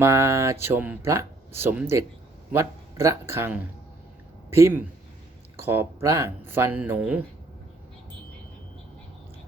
มาชมพระสมเด็จวัดระฆัง พิมพ์ ขอบร่างฟันหนู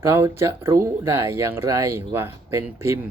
เราจะรู้ได้อย่างไรว่าเป็นพิมพ์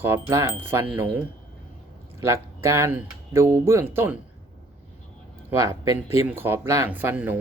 ขอบร่างฟันหนู หลักการดูเบื้องต้น ว่าเป็นพิมพ์ขอบร่างฟันหนู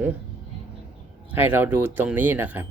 ให้เราดูตรงนี้นะครับ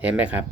เห็นไหมครับ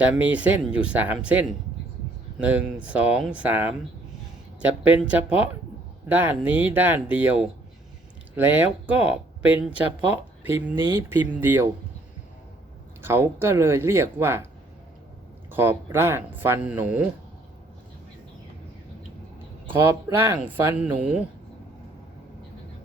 จะมีเส้นอยู่สามเส้นหนึ่งสองสาม จะเป็นเฉพาะด้านนี้ด้านเดียว แล้วก็เป็นเฉพาะพิมพ์นี้พิมพ์เดียว เขาก็เลยเรียกว่า ขอบร่างฟันหนู ขอบร่างฟันหนู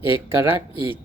เอกลักษณ์อีก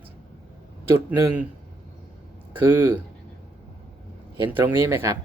จุดหนึ่ง คือ เห็นตรงนี้ไหมครับ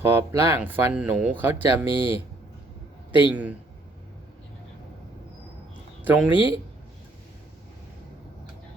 ขอบล่างฟันหนูเขาจะมีติ่ง ตรงนี้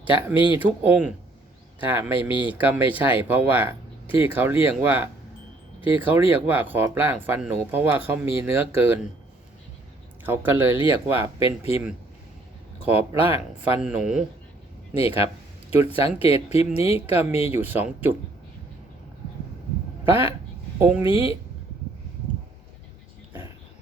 จะมีทุกองค์ ถ้าไม่มีก็ไม่ใช่ เพราะว่าที่เขาเรียกว่าที่เขาเรียกว่าขอบล่างฟันหนู เพราะว่าเขามีเนื้อเกิน เขาก็เลยเรียกว่าเป็นพิมพ์ ขอบล่างฟันหนูนี่ครับ จุดสังเกตพิมพ์นี้ก็มีอยู่สองจุด พระองค์นี้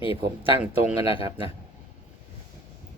นี่ผมตั้งตรงกันนะครับนะ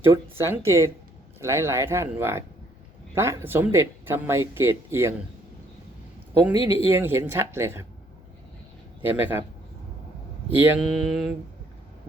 จุดสังเกตหลายๆท่านว่า พระสมเด็จทำไมเกตเอียง องค์นี้นี่เอียงเห็นชัดเลยครับ เห็นไหมครับ เอียง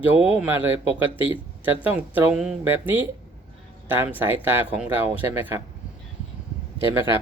โยมาเลยปกติจะต้องตรงแบบนี้ตามสายตาของเราใช่ไหมครับ เห็นไหมครับ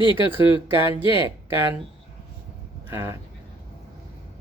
นี่ก็คือการแยกการหา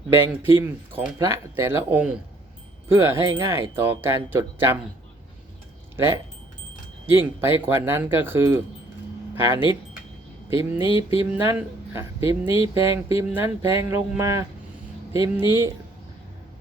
แบ่งพิมพ์ของพระแต่ละองค์ เพื่อให้ง่ายต่อการจดจำ และยิ่งไปกว่านั้นก็คือพาณิชย์พิมพ์นี้พิมพ์นั้นพิมพ์นี้แพงพิมพ์นั้นแพงลงมา พิมพ์นี้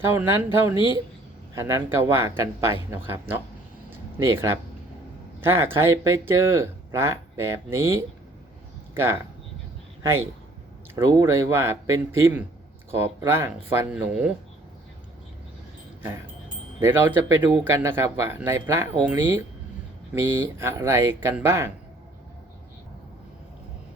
เท่านั้นเท่านี้อันนั้นก็ว่ากันไปนะครับเนาะนี่ครับ ถ้าใครไปเจอพระแบบนี้ ก็ให้รู้เลยว่าเป็นพิมพ์ขอบร่างฟันหนู เดี๋ยวเราจะไปดูกันนะครับว่าในพระองค์นี้มีอะไรกันบ้าง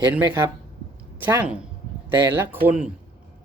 เห็นไหมครับ ช่างแต่ละคน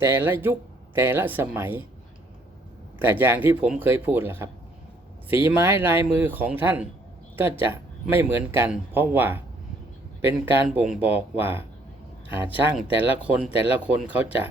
แต่ละยุคแต่ละสมัยแต่อย่างที่ผมเคยพูดแหละครับ ฝีไม้ลายมือของท่านก็จะไม่เหมือนกัน เพราะว่าเป็นการบ่งบอกว่าหาช่างแต่ละคนแต่ละคนเขาจะ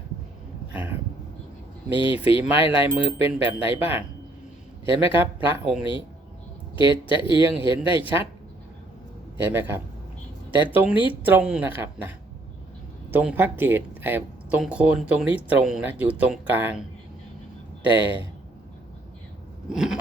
มีฝีไม้ลายมือเป็นแบบไหนบ้าง เห็นไหมครับ พระองค์นี้ เกตจะเอียงเห็นได้ชัด เห็นไหมครับ แต่ตรงนี้ตรงนะครับนะตรงพระเกตไอ้ตรงโคนตรงนี้ตรงนะอยู่ตรงกลาง แต่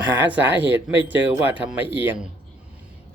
หาสาเหตุไม่เจอว่าทำไมเอียง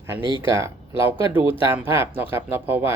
อันนี้ก็เราก็ดูตามภาพนะครับเนาะเพราะว่า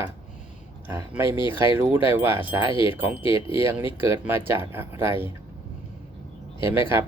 อ่าไม่มีใครรู้ได้ว่าสาเหตุของเกตเอียงนี้เกิดมาจากอะไร เห็นไหมครับ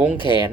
วงแขน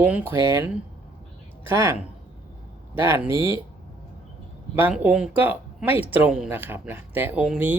วงแขน ข้าง ด้านนี้ บางองค์ก็ไม่ตรงนะครับนะแต่องค์นี้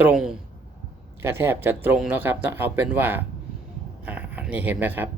ตรงก็แทบจะตรงนะครับต้องเอาเป็นว่าอ่านี่เห็นไหมครับ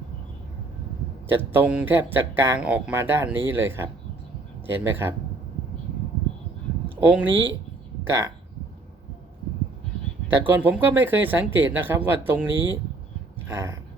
จะตรงแทบจะกลางออกมาด้านนี้เลยครับ เห็นไหมครับ องค์นี้ กะ แต่ก่อนผมก็ไม่เคยสังเกตนะครับว่าตรงนี้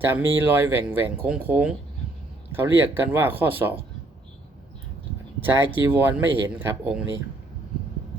จะมีรอยแหว่งแหว่งโค้งโค้งเขาเรียกกันว่าข้อศอก ชายจีวรไม่เห็นครับองค์นี้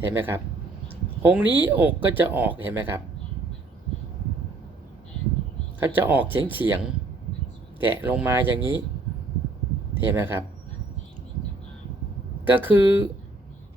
เห็นไหมครับ องค์นี้อกก็จะออกเห็นไหมครับเขาจะออกเฉียงเฉียงแกะลงมาอย่างนี้ เห็นไหมครับ ก็คือ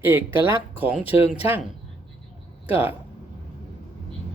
เอกลักษณ์ของเชิงช่าง ก็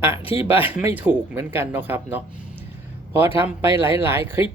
อธิบายไม่ถูกเหมือนกันเนาะครับเนาะพอทำไปหลาย ๆ คลิป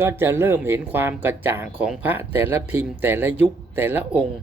ก็จะเริ่มเห็นความกระจ่างของพระแต่ละพิมพ์ แต่ละยุคแต่ละองค์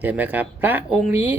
เห็นไหมครับ พระองค์นี้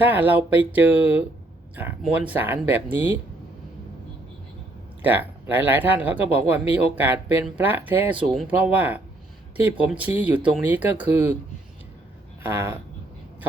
ถ้าเราไปเจอมวลสารแบบนี้ก็หลายๆ ท่านเขาก็บอกว่ามีโอกาสเป็นพระแท้สูง เพราะว่าที่ผมชี้อยู่ตรงนี้ก็คืออา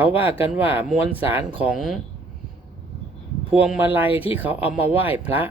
เขาว่ากันว่ามวลสารของพวงมาลัยที่เขาเอามาไหว้พระ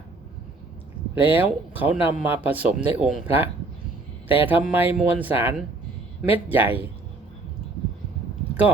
แล้วเขานำมาผสมในองค์พระ แต่ทำไมมวลสารเม็ดใหญ่ ก็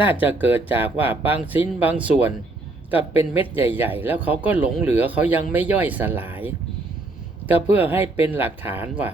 น่าจะเกิดจากว่าบางชิ้นบางส่วนก็เป็นเม็ดใหญ่ ๆ แล้วเขาก็หลงเหลือเขายังไม่ย่อยสลาย ก็เพื่อให้เป็นหลักฐานว่า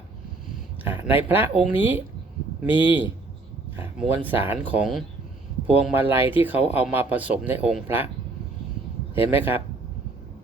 ในพระองค์นี้มี มวลสารของพวงมาลัยที่เขาเอามาผสมในองค์พระ เห็นไหมครับ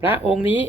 พระองค์นี้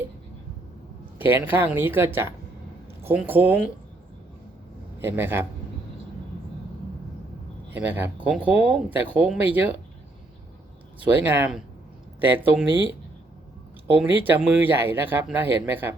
แขนข้างนี้ก็จะโค้งๆเห็นไหมครับ เห็นไหมครับโค้งๆแต่โค้งไม่เยอะ สวยงาม แต่ตรงนี้องค์นี้จะมือใหญ่นะครับนะเห็นไหมครับ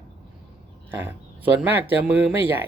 อ่าส่วนมากจะมือไม่ใหญ่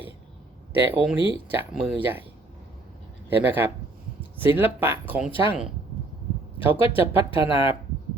แต่องค์นี้จะมือใหญ่ เห็นไหมครับ ศิลปะของช่าง เขาก็จะพัฒนา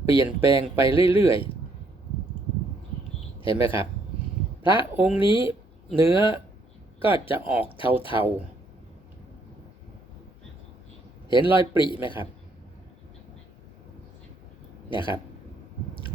เปลี่ยนแปลงไปเรื่อยๆ เห็นไหมครับ พระองค์นี้เนื้อก็จะออกเทาๆ เห็นรอยปริไหมครับ เนี่ยครับ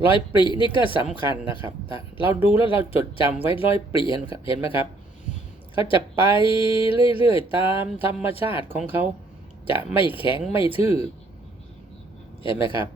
รอยปรินี่ก็สำคัญนะครับ เราดูแล้วเราจดจำไว้รอยปริเห็นครับเห็นไหมครับ เขาจะไปเรื่อยๆ ตามธรรมชาติของเขา จะไม่แข็งไม่ทื่อ เห็นไหมครับ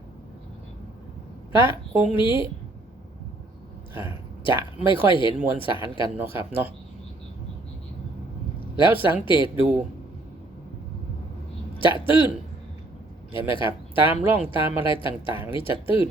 พระองค์นี้จะไม่ค่อยเห็นมวลสารกันเนาะครับเนาะแล้วสังเกตดู จะตื้น เห็นไหมครับ ตามร่องตามอะไรต่าง ๆ นี่จะตื้น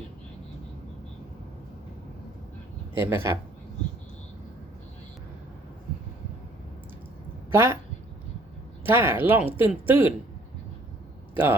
เห็นไหมครับ พระถ้าล่องตื้นๆ ก็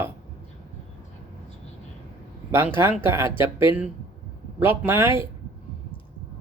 บางครั้งก็อาจจะเป็นบล็อกไม้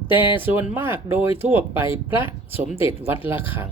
แต่ส่วนมากโดยทั่วไปพระสมเด็จวัดละคัง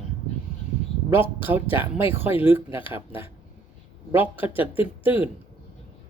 บล็อกเขาจะไม่ค่อยลึกนะครับนะ บล็อกเขาจะตื้น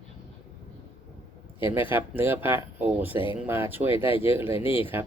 ๆ เห็นไหมครับ เนื้อพระโอ้แสงมาช่วยได้เยอะเลยนี่ครับ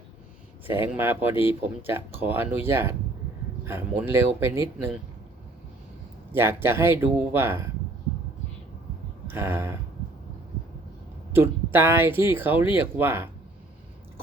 แสงมาพอดีผมจะขออนุญาตหมุนเร็วไปนิดนึง อยากจะให้ดูว่า จุดตายที่เขาเรียกว่า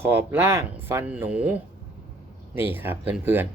ขอบล่างฟันหนู นี่ครับเพื่อน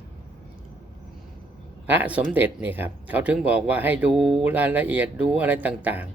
ๆพระสมเด็จนี่ครับเขาถึงบอกว่าให้ดูรายละเอียดดูอะไรต่าง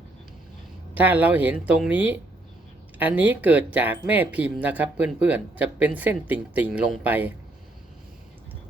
ๆ ถ้าเราเห็นตรงนี้ อันนี้เกิดจากแม่พิมพ์นะครับ เพื่อนๆจะเป็นเส้นติ่งๆลงไป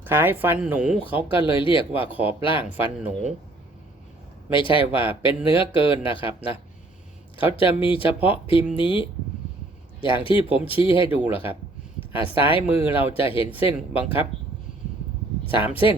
คล้ายฟันหนูเขาก็เลยเรียกว่าขอบล่างฟันหนู ไม่ใช่ว่าเป็นเนื้อเกินนะครับนะเขาจะมีเฉพาะพิมพ์นี้ อย่างที่ผมชี้ให้ดูแหละครับอ่าซ้ายมือเราจะเห็นเส้นบังคับสามเส้น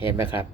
เห็นไหมครับ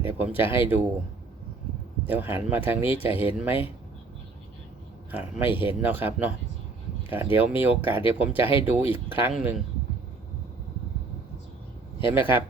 เดี๋ยวผมจะให้ดู เดี๋ยวหันมาทางนี้จะเห็นไหมอ่าไม่เห็นเนาะครับเนาะเดี๋ยวมีโอกาสเดี๋ยวผมจะให้ดูอีกครั้งหนึ่ง เห็นไหมครับ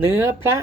เนื้อพระ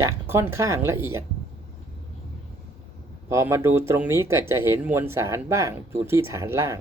จะค่อนข้างละเอียด พอมาดูตรงนี้ก็จะเห็นมวลสารบ้างอยู่ที่ฐานล่าง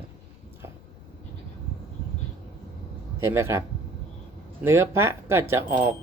เห็นไหมครับ เนื้อพระก็จะออก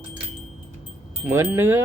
เหมือนเนื้อ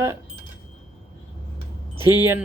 เทียน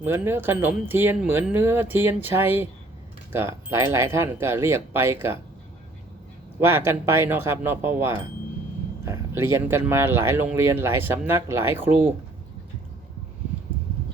เหมือนเนื้อขนมเทียน เหมือนเนื้อเทียนชัยก็หลายๆท่านก็เรียกไปก็ว่ากันไปเนาะครับเนาะเพราะว่าอ่า เรียนกันมาหลายโรงเรียนหลายสำนักหลายครู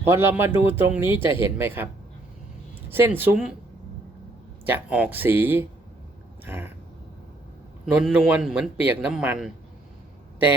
พอเรามาดูตรงนี้จะเห็นไหมครับ เส้นซุ้มจะออกสีนวลนวลเหมือนเปียกน้ำมัน แต่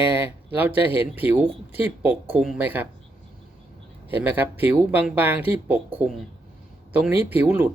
เราจะเห็นผิวที่ปกคลุมไหมครับ เห็นไหมครับ ผิวบางๆที่ปกคลุม ตรงนี้ผิวหลุด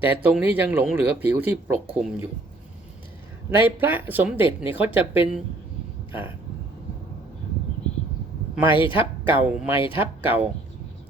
แต่ตรงนี้ยังหลงเหลือผิวที่ปกคลุมอยู่ ในพระสมเด็จนี่เขาจะเป็น อ่าไม้ทับเก่าไม้ทับเก่า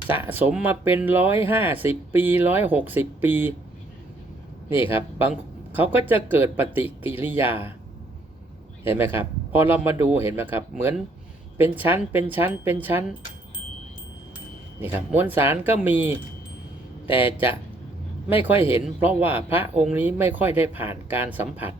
สะสมมาเป็นร้อยห้าสิบปีร้อยหกสิบปี นี่ครับบางเขาก็จะเกิดปฏิกิริยา เห็นไหมครับ พอเรามาดูเห็นไหมครับ เหมือนเป็นชั้นเป็นชั้นเป็นชั้นนี่ครับมวลสารก็มีแต่จะไม่ค่อยเห็น เพราะว่าพระองค์นี้ไม่ค่อยได้ผ่านการสัมผัส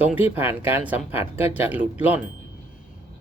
ตรงที่ผ่านการสัมผัสก็จะหลุดล่อน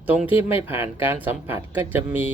ตรงที่ไม่ผ่านการสัมผัสก็จะมี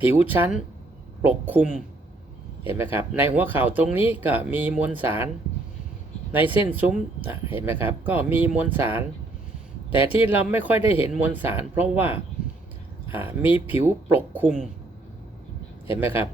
ผิวชั้นปกคลุมเห็นไหมครับ ในหัวเข่าตรงนี้ก็มีมวลสาร ในเส้นซุ้มเห็นไหมครับ ก็มีมวลสาร แต่ที่เราไม่ค่อยได้เห็นมวลสาร เพราะว่ามีผิวปกคลุม เห็นไหมครับ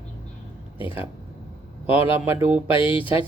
นี่ครับ พอเรามาดูไป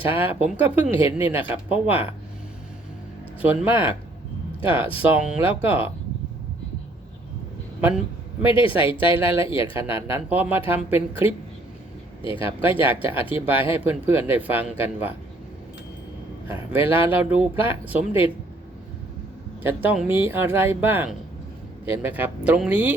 ช้าๆ ผมก็เพิ่งเห็นนี่นะครับ เพราะว่า ส่วนมากก็ส่องแล้วก็ มันไม่ได้ใส่ใจรายละเอียดขนาดนั้นพอมาทำเป็นคลิปนี่ครับก็อยากจะอธิบายให้เพื่อนๆได้ฟังกันว่าเวลาเราดูพระสมเด็จ จะต้องมีอะไรบ้าง เห็นไหมครับ ตรงนี้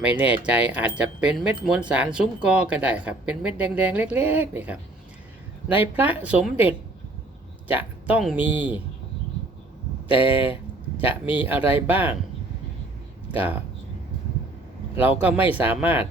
ไม่แน่ใจอาจจะเป็นเม็ดมวลสารซุ้มกอก็ได้ครับ เป็นเม็ดแดงๆเล็กๆนี่ครับ ในพระสมเด็จ จะต้องมี แต่จะมีอะไรบ้างก็เราก็ไม่สามารถ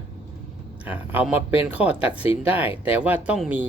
เอามาเป็นข้อตัดสินได้ แต่ว่าต้องมี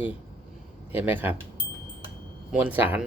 เห็นไหมครับ มวลสาร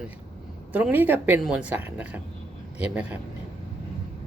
ตรงนี้ก็เป็นมวลสารนะครับ เห็นไหมครับ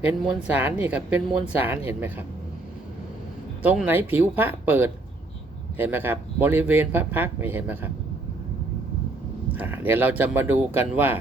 เป็นมวลสารนี่ก็เป็นมวลสารเห็นไหมครับ ตรงไหนผิวพระเปิด เห็นไหมครับ บริเวณพระพักนี่เห็นไหมครับ เดี๋ยวเราจะมาดูกันว่า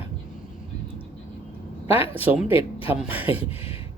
พระสมเด็จทำไม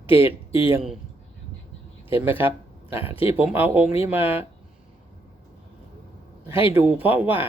เกรดเอียง เห็นไหมครับที่ผมเอาองค์นี้มา ให้ดูเพราะว่า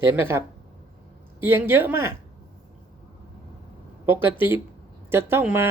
เห็นไหมครับ เอียงเยอะมาก ปกติจะต้องมา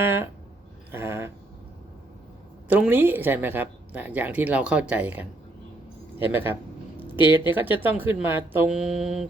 ตรงนี้ใช่ไหมครับอย่างที่เราเข้าใจกัน เห็นไหมครับ เกรดเนี่ยเขาจะต้องขึ้นมาตรง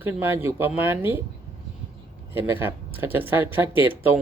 ขึ้นมาอยู่ประมาณนี้ เห็นไหมครับเขาจะถ้าถ้าเกรดตรง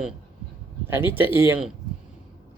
อันนี้จะเอียง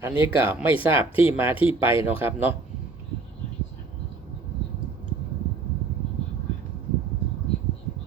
อันนี้ก็ไม่ทราบที่มาที่ไปเนาะครับเนาะ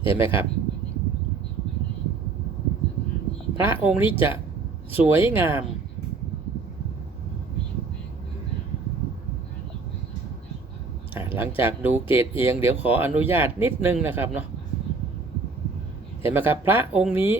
เห็นไหมครับ พระองค์นี้จะสวยงาม อ่า หลังจากดูเกรดเอียงเดี๋ยวขออนุญาตนิดนึงนะครับเนาะเห็นไหมครับ พระองค์นี้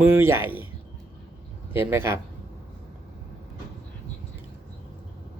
มือใหญ่ เห็นไหมครับ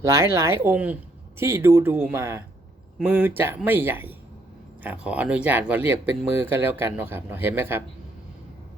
หลายหลายองค์ที่ดูดูมา มือจะไม่ใหญ่ขออนุญาตว่าเรียกเป็นมือกันแล้วกันเนาะครับเนาะเห็นไหมครับ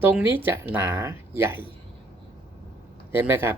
ตรงนี้จะหนาใหญ่ เห็นไหมครับ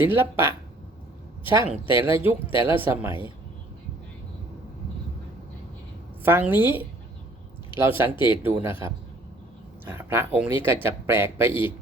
ศิลปะ ช่างแต่ละยุคแต่ละสมัยฝั่งนี้เราสังเกตดูนะครับ พระองค์นี้ก็จะแปลกไปอีก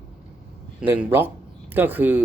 หนึ่งบล็อกก็คือ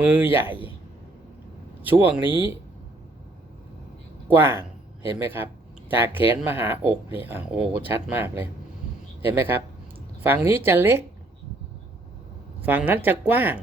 มือใหญ่ ช่วงนี้กว้างเห็นไหมครับ จากแขนมาหาอกนี่อะโอ้ชัดมากเลย เห็นไหมครับ ฝั่งนี้จะเล็ก ฝั่งนั้นจะกว้าง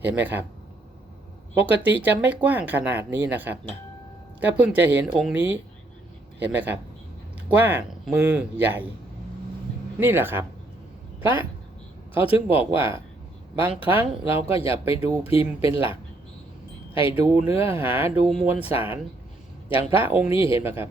เห็นไหมครับ ปกติจะไม่กว้างขนาดนี้นะครับนะก็เพิ่งจะเห็นองค์นี้เห็นไหมครับ กว้างมือใหญ่ นี่แหละครับ พระเขาถึงบอกว่า บางครั้งเราก็อย่าไปดูพิมพ์เป็นหลัก ให้ดูเนื้อหาดูมวลสาร อย่างพระองค์นี้เห็นไหมครับ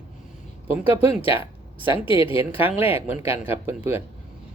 ผมก็เพิ่งจะสังเกตเห็นครั้งแรกเหมือนกันครับเพื่อน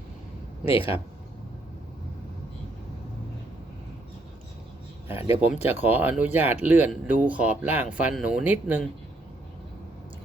ๆนี่ครับ อ่า เดี๋ยวผมจะขออนุญาตเลื่อนดูขอบล่างฟันหนูนิดนึง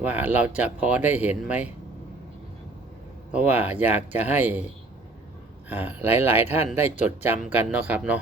ว่าเราจะพอได้เห็นไหม เพราะว่าอยากจะให้อ่าหลาย ๆ ท่านได้จดจำกันเนาะครับเนาะ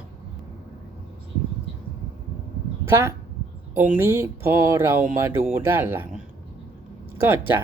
พระองค์นี้พอเรามาดูด้านหลัง ก็จะ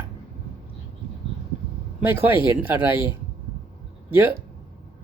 ไม่ค่อยเห็นอะไรเยอะ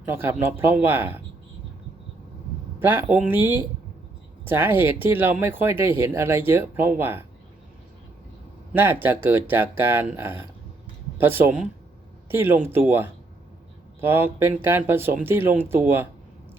เนาะครับเนาะเพราะว่า พระองค์นี้ สาเหตุที่เราไม่ค่อยได้เห็นอะไรเยอะเพราะว่า น่าจะเกิดจากการผสมที่ลงตัว พอเป็นการผสมที่ลงตัว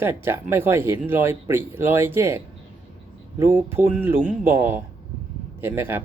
ก็จะไม่ค่อยเห็นรอยปริรอยแยก รูพุนหลุมบ่อ เห็นไหมครับ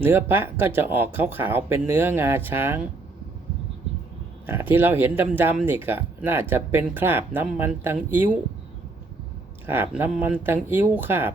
เนื้อพระก็จะออกขาวๆเป็นเนื้องาช้างที่เราเห็นดำๆนี่ก็น่าจะเป็นคราบน้ำมันตังอิ้ว คาบน้ำมันตังอิ้วคาบ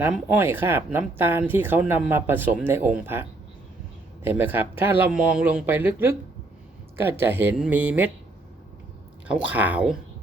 น้ำอ้อยคาบน้ำตาลที่เขานำมาผสมในองค์พระ เห็นไหมครับ ถ้าเรามองลงไปลึกๆ ก็จะเห็นมีเม็ดขาวๆ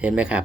เห็นไหมครับ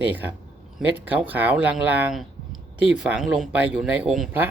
นี่ครับ เม็ดขาวๆลางๆ ที่ฝังลงไปอยู่ในองค์พระ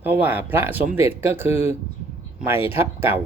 เพราะว่าพระสมเด็จก็คือใหม่ทับเก่า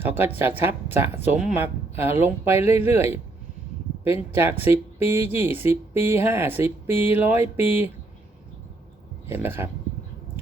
เขาก็จะทับสะสมมาอ่าลงไปเรื่อยๆ เป็นจาก 10 ปี 20 ปี 50 ปีร้อยปี เห็นไหมครับ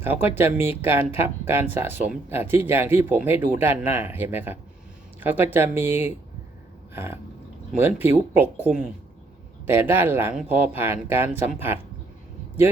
เขาก็จะมีการทับการสะสมที่อย่างที่ผมให้ดูด้านหน้าเห็นไหมครับ เขาก็จะมีเหมือนผิวปกคลุม แต่ด้านหลังพอผ่านการสัมผัส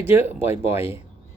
เยอะๆบ่อย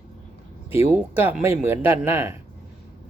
ๆ ผิวก็ไม่เหมือนด้านหน้า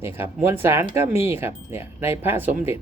นี่ครับมวลสารก็มีครับเนี่ยในพระสมเด็จ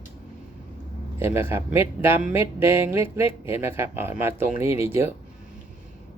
เห็นไหมครับ เม็ดดำเม็ดแดงเล็ก ๆ เห็นไหมครับอ่ามาตรงนี้นี่เยอะ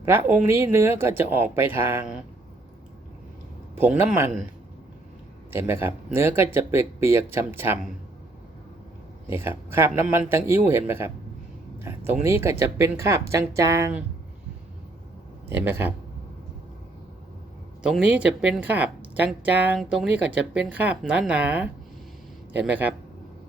พระองค์นี้เนื้อก็จะออกไปทาง ผงน้ำมัน เห็นไหมครับ เนื้อก็จะเปียกๆช้ำๆนี่ครับคราบน้ำมันตังอิ้วเห็นไหมครับตรงนี้ก็จะเป็นคราบจางๆ เห็นไหมครับ ตรงนี้จะเป็นคราบ จางๆ ตรงนี้ก็จะเป็นคราบหนาๆ เห็นไหมครับ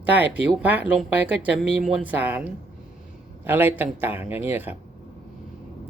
ใต้ผิวพระลงไปก็จะมีมวลสารอะไรต่างๆ อย่างนี้ครับ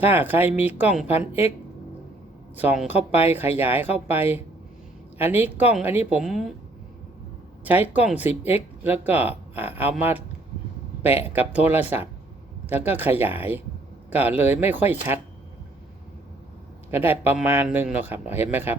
ถ้าใครมีกล้องพันเอ็กส่องเข้าไปขยายเข้าไป อันนี้กล้องอันนี้ผมใช้กล้อง 10x แล้วก็เอามาแปะกับโทรศัพท์ แล้วก็ขยาย ก็เลยไม่ค่อยชัด ก็ได้ประมาณหนึ่งเนาะครับเห็นไหมครับ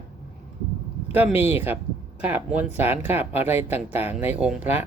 ก็มีครับคาบมวลสารคาบอะไรต่างๆ ในองค์พระ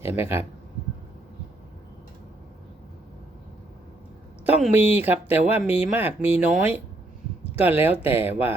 เห็นไหมครับ ต้องมีครับแต่ว่ามีมากมีน้อย ก็แล้วแต่ว่า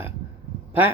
พระ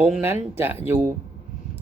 องค์นั้นจะอยู่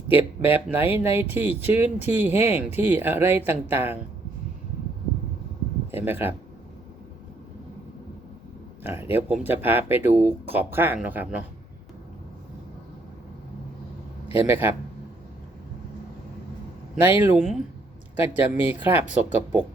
เก็บแบบไหนในที่ชื้นที่แห้งที่อะไรต่างๆ เห็นไหมครับ อ่าเดี๋ยวผมจะพาไปดูขอบข้างเนาะครับเนาะเห็นไหมครับ ในหลุมก็จะมีคราบสกปรก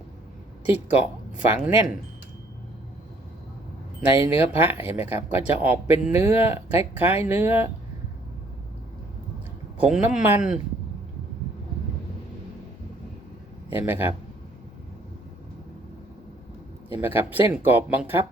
ที่เกาะฝังแน่น ในเนื้อพระเห็นไหมครับ ก็จะออกเป็นเนื้อคล้ายๆเนื้อ ผงน้ำมัน เห็นไหมครับ เห็นไหมครับ เส้นกรอบบังคับ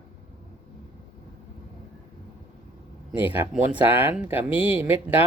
นี่ครับมวลสารกับมีเม็ดด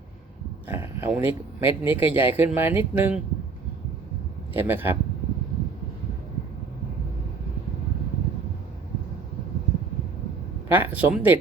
ำอ่าเอานี้เม็ดนี้ก็ใหญ่ขึ้นมานิดนึง เห็นไหมครับ พระสมเด็จ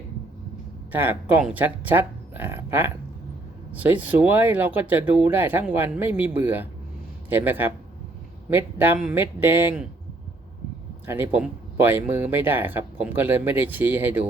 ถ้ากล้องชัดๆพระสวยๆ เราก็จะดูได้ทั้งวันไม่มีเบื่อ เห็นไหมครับ เม็ดดำเม็ดแดง อันนี้ผมปล่อยมือไม่ได้ครับ ผมก็เลยไม่ได้ชี้ให้ดู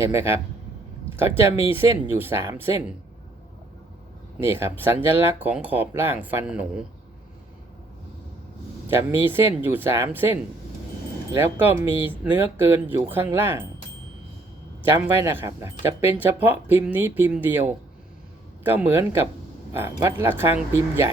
เห็นไหมครับเขาจะมีเส้นอยู่สามเส้น นี่ครับ สัญลักษณ์ของขอบล่างฟันหนู จะมีเส้นอยู่สามเส้น แล้วก็มีเนื้อเกินอยู่ข้างล่างจำไว้นะครับนะจะเป็นเฉพาะพิมพ์นี้พิมพ์เดียว ก็เหมือนกับวัดละคังพิมพ์ใหญ่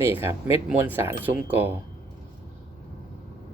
นี่ครับ เม็ดมวลสารซุ้มกอ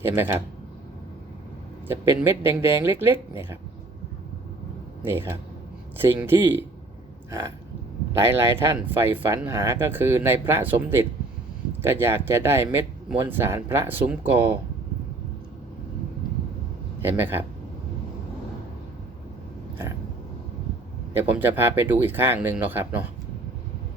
เห็นไหมครับ จะเป็นเม็ดแดงๆ เล็กๆเนี่ยครับ นี่ครับ สิ่งที่อ่ายหลายท่านใฝ่ฝันหาก็คือในพระสมเด็จ ก็อยากจะได้เม็ดมวลสารพระซุ้มกอ เห็นไหมครับเดี๋ยวผมจะพาไปดูอีกข้างหนึ่งเนาะครับเนาะ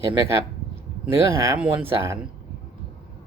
เห็นไหมครับ เนื้อหามวลสาร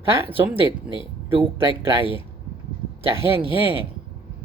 พระสมเด็จนี่ดูไกลๆ จะแห้ง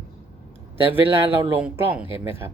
ๆแต่เวลาเราลงกล้องเห็นไหมครับ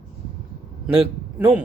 หนึกนุ่ม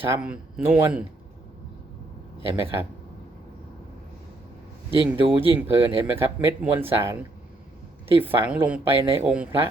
ช่ำนวลเห็นไหมครับ ยิ่งดูยิ่งเพลินเห็นไหมครับ เม็ดมวลสารที่ฝังลงไปในองค์พระ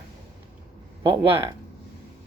เพราะว่า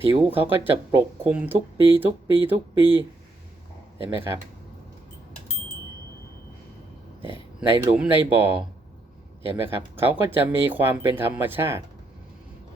ผิวเขาก็จะปกคลุมทุกปีทุกปีทุกปี เห็นไหมครับ ในหลุมในบ่อ เห็นไหมครับเขาก็จะมีความเป็นธรรมชาติ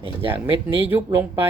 นี่อย่างเม็ดนี้ยุบลงไป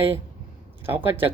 เขาก็จะ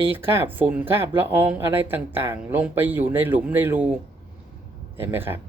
มีคาบฝุ่นคาบละอองอะไรต่างๆ ลงไปอยู่ในหลุมในรูเห็นไหมครับ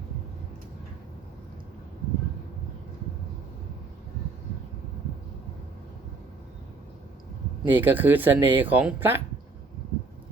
นี่ก็คือเสน่ห์ของพระ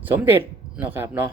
สมเด็จนะครับเนาะ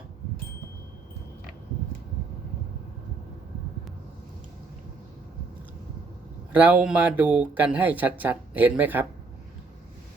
เรามาดูกันให้ชัดๆ เห็นไหมครับ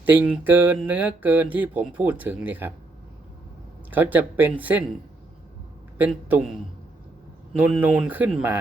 ติ่งเกินเนื้อเกินที่ผมพูดถึงนี่ครับ เขาจะเป็นเส้นเป็นตุ่มนูนๆขึ้นมา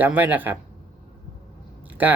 จำไว้นะครับก็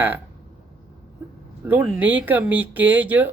รุ่นนี้ก็มีเกเยอะ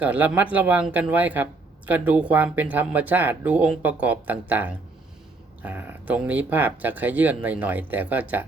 ก็ระมัดระวังกันไว้ครับ ก็ดูความเป็นธรรมชาติดูองค์ประกอบต่างๆอ่าตรงนี้ภาพจะขยื่นหน่อยๆ แต่ก็จะ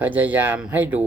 พยายามให้ดู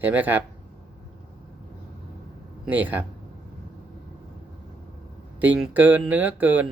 เห็นไหมครับ นี่ครับ ติ่งเกินเนื้อเกิน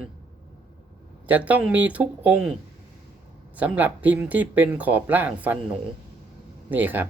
จะต้องมีทุกองค์สำหรับพิมพ์ที่เป็นขอบล่างฟันหนู นี่ครับ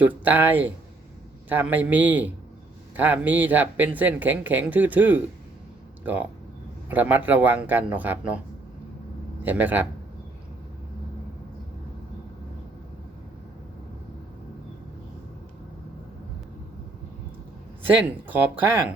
จุดตายถ้าไม่มี ถ้ามีถ้าเป็นเส้นแข็งแข็งๆทื่อๆ ก็ระมัดระวังกันเนาะครับเนาะ เห็นไหมครับ เส้นขอบข้าง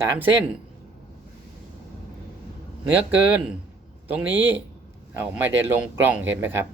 สามเส้น เนื้อเกินตรงนี้เอาไม่ได้ลงกล้องเห็นไหมครับ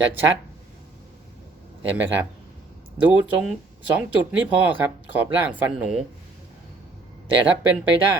จะชัด เห็นไหมครับ ดูตรงสองจุดนี้พอครับ ขอบล่างฟันหนู แต่ถ้าเป็นไปได้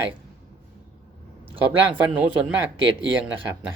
ขอบล่างฟันหนูส่วนมากเกรดเอียงนะครับนะ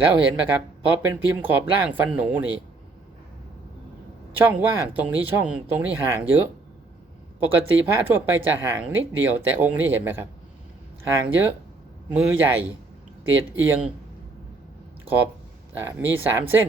แล้วเห็นไหมครับพอเป็นพิมพ์ขอบล่างฟันหนูนี่ ช่องว่างตรงนี้ช่องตรงนี้ห่างเยอะ ปกติพระทั่วไปจะห่างนิดเดียวแต่องค์นี้เห็นไหมครับ ห่างเยอะมือใหญ่ เกรดเอียง ขอบอมีสามเส้น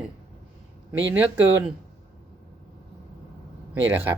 มีเนื้อเกิน นี่แหละครับ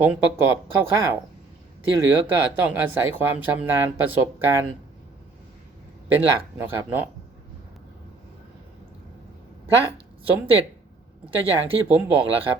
องค์ประกอบคร่าวๆที่เหลือก็ต้องอาศัยความชำนาญประสบการณ์เป็นหลักนะครับเนาะพระสมเด็จก็อย่างที่ผมบอกแหละครับ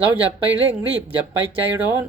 เราอย่าไปเร่งรีบ อย่าไปใจร้อน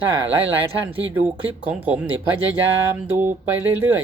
ถ้าหลายๆท่านที่ดูคลิปของผมนี่พยายามดูไปเรื่อย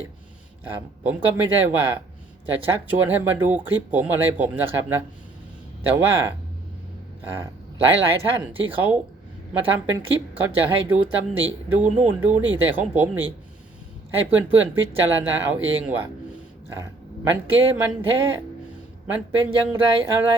ๆผมก็ไม่ได้ว่าจะชักชวนให้มาดูคลิปผมอะไรผมนะครับนะ แต่ว่าอ่าหลายๆท่านที่เขามาทำเป็นคลิปเขาจะให้ดูตำหนิ ดูนู่นดูนี่แต่ของผมนี่ ให้เพื่อนๆพิจารณาเอาเองว่าอ่ามันเก้มันแท้ มันเป็นอย่างไรอะไร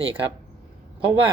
นี่ครับ เพราะว่า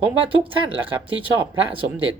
ผมว่าทุกท่านแหละครับที่ชอบพระสมเด็จ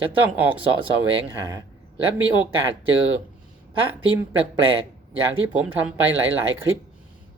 จะต้องออกเสาะแสวงหา และมีโอกาสเจอ พระพิมพ์แปลกๆ อย่างที่ผมทำไปหลายๆ คลิป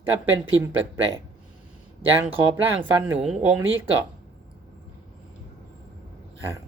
ก็เป็นพิมพ์แปลกๆ อย่างขอบล่างฟันหนูองค์นี้ก็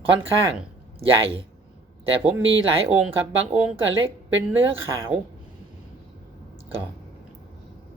ค่อนข้างใหญ่ แต่ผมมีหลายองค์ครับบางองค์ก็เล็กเป็นเนื้อขาวก็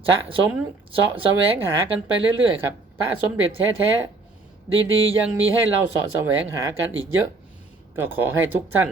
สะสมเสาะแสวงหากันไปเรื่อยๆ ครับ พระสมเด็จแท้ๆ ดีๆ ยังมีให้เราเสาะแสวงหากันอีกเยอะ ก็ขอให้ทุกท่าน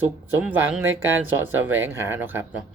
สุขสมหวังในการเสาะแสวงหาเนาะครับเนาะ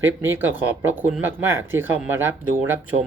คลิปนี้ก็ขอบพระคุณมาก ๆ ที่เข้ามารับดูรับชม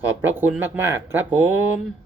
ขอบพระคุณมาก ๆ ครับผม